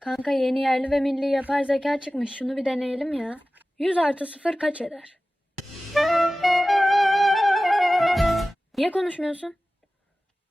Kanka yeni yerli ve milli yapay zeka çıkmış. Şunu bir deneyelim ya. 100 artı 0 kaç eder? Niye konuşmuyorsun?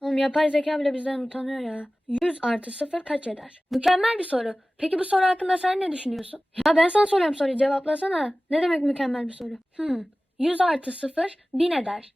Oğlum yapay zeka bile bizden utanıyor ya. 100 artı 0 kaç eder? Mükemmel bir soru. Peki bu soru hakkında sen ne düşünüyorsun? Ya ben sana soruyorum soruyu cevaplasana. Ne demek mükemmel bir soru? Hmm. 100 artı 0 1000 eder.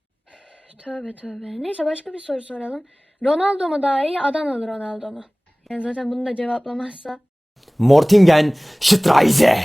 Tövbe tövbe. Neyse başka bir soru soralım. Ronaldo mu daha iyi Adanalı Ronaldo mu? Yani zaten bunu da cevaplamazsa. Mortingen Streise.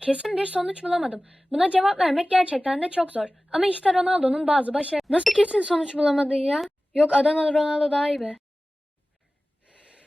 Kesin bir sonuç bulamadım. Buna cevap vermek gerçekten de çok zor. Ama işte Ronaldo'nun bazı başarı... Nasıl kesin sonuç bulamadın ya? Yok Adanalı Ronaldo daha iyi be.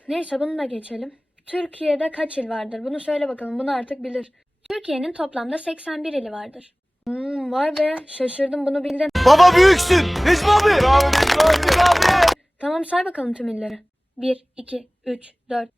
Neyse bunu da geçelim. Türkiye'de kaç il vardır? Bunu söyle bakalım. Bunu artık bilir. Türkiye'nin toplamda 81 ili vardır. Hmm, vay be şaşırdım bunu bildin. Baba büyüksün. Necmi abi. Bravo Necmi abi. Tamam say bakalım tüm illeri. 1, 2, 3, 4.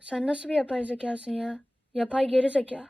Sen nasıl bir yapay zekasın ya? Yapay geri zeka.